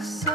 us.